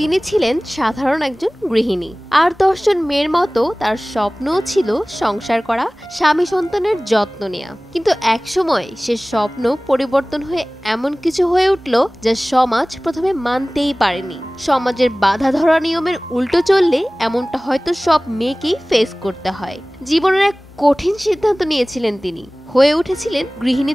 তিনি ছিলেন সাধারণ একজন গৃহিণী। আর দশজন মেয়ের মতো তার স্বপ্নও ছিল সংসার করা, স্বামী সন্তানের যত্ন নেওয়া কিন্তু একসময় সে স্বপ্ন পরিবর্তন হয়ে এমন কিছু হয়ে উঠল যা সমাজ প্রথমে মানতেই পারেনি। সমাজের বাধা ধরা নিয়মের উল্টো চললে এমনটা হয়তো সব মেয়েকেই ফেস করতে হয়। জীবনের এক কঠিন সিদ্ধান্ত নিয়েছিলেন তিনি। হয়ে উঠেছিলেন গৃহিণী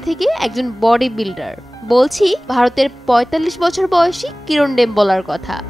থেকে একজন বডি বিল্ডার বলছি, ভারতের ৪৫ বছর বয়সী কিরণ ডেম্বলার কথা।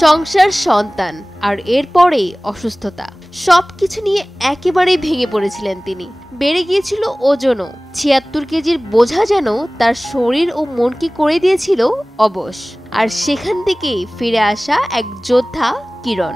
সংসার, সন্তান আর এরপরেই অসুস্থতা। সব কিছু নিয়ে একেবারেই ভেঙে পড়েছিলেন তিনি। বেড়ে গিয়েছিল ওজনও। ছিয়াত্তর কেজির বোঝা যেন তার শরীর ও মনকে করে দিয়েছিল অবশ। আর সেখান থেকেই ফিরে আসা এক যোদ্ধা কিরণ।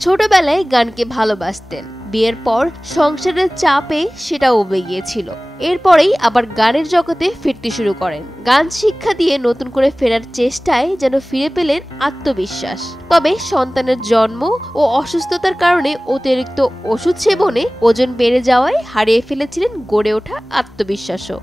ছোটবেলায় গানকে ভালোবাসতেন। বিয়ের পর সংসারের চাপে সেটা উবে গিয়েছিল। এরপরেই আবার গানের জগতে ফিরতে শুরু করেন। গান শিক্ষা দিয়ে নতুন করে ফেরার চেষ্টায় যেন ফিরে পেলেন আত্মবিশ্বাস। তবে সন্তানের জন্ম ও অসুস্থতার কারণে অতিরিক্ত ওষুধ সেবনে ওজন বেড়ে যাওয়ায় হারিয়ে ফেলেছিলেন গড়ে ওঠা আত্মবিশ্বাসও।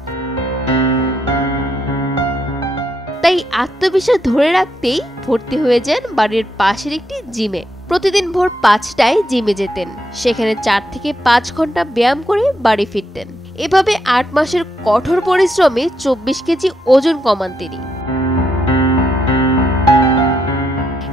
তাই আত্মবিশ্বাস ধরে রাখতেই ভর্তি হয়ে যান বাড়ির পাশের একটি জিমে। প্রতিদিন ভোর পাঁচটায় জিমে যেতেন। সেখানে চার থেকে পাঁচ ঘণ্টা ব্যায়াম করে বাড়ি ফিরতেন। এভাবে আট মাসের কঠোর পরিশ্রমে চব্বিশ কেজি ওজন কমান তিনি।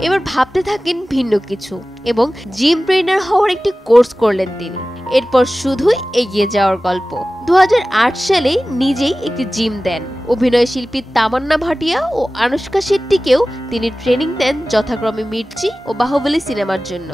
এবার ভাবতে থাকেন ভিন্ন কিছু এবং জিম ট্রেনার হওয়ার একটি কোর্স করলেন তিনি। এরপর শুধুই এগিয়ে যাওয়ার গল্প। দু হাজার আট সালে নিজেই একটি জিম দেন। অভিনয় শিল্পী তামান্না ভাটিয়া ও আনুষ্কা শেট্টিকেও তিনি ট্রেনিং দেন যথাক্রমে মির্চি ও বাহুবলী সিনেমার জন্য।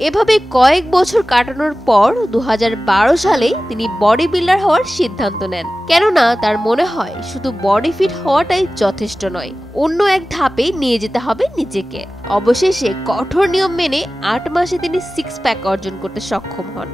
এভাবে কয়েক বছর কাটানোর পর দুহাজার বারো সালে তিনি বডি বিল্ডার হওয়ার সিদ্ধান্ত নেন। কেননা তার মনে হয় শুধু বডি ফিট হওয়াটাই যথেষ্ট নয়, অন্য এক ধাপে নিয়ে যেতে হবে নিজেকে। অবশেষে কঠোর নিয়ম মেনে আট মাসে তিনি সিক্স প্যাক অর্জন করতে সক্ষম হন।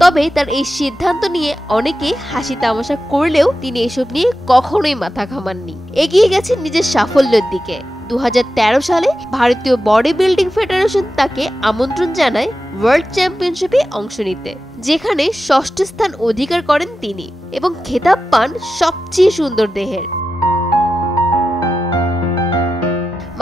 তবে তার এই সিদ্ধান্ত নিয়ে অনেকে হাসি তামাশা করলেও তিনি এসব নিয়ে কখনোই মাথা ঘামাননি। এগিয়ে গেছেন নিজের সাফল্যের দিকে। দু হাজার তেরো সালে ভারতীয় বডি বিল্ডিং ফেডারেশন তাকে আমন্ত্রণ জানায় ওয়ার্ল্ড চ্যাম্পিয়নশিপে অংশ নিতে, যেখানে ষষ্ঠ স্থান অধিকার করেন তিনি এবং খেতাব পান সবচেয়ে সুন্দর দেহের।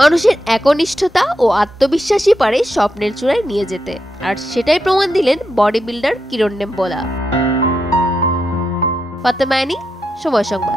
মানুষের একনিষ্ঠতা ও আত্মবিশ্বাসই পারে স্বপ্নের চূড়ায় নিয়ে যেতে, আর সেটাই প্রমাণ দিলেন বডি বিল্ডার কিরণ নেম্বলা। ফাতেমায়নি সময় সংবাদ।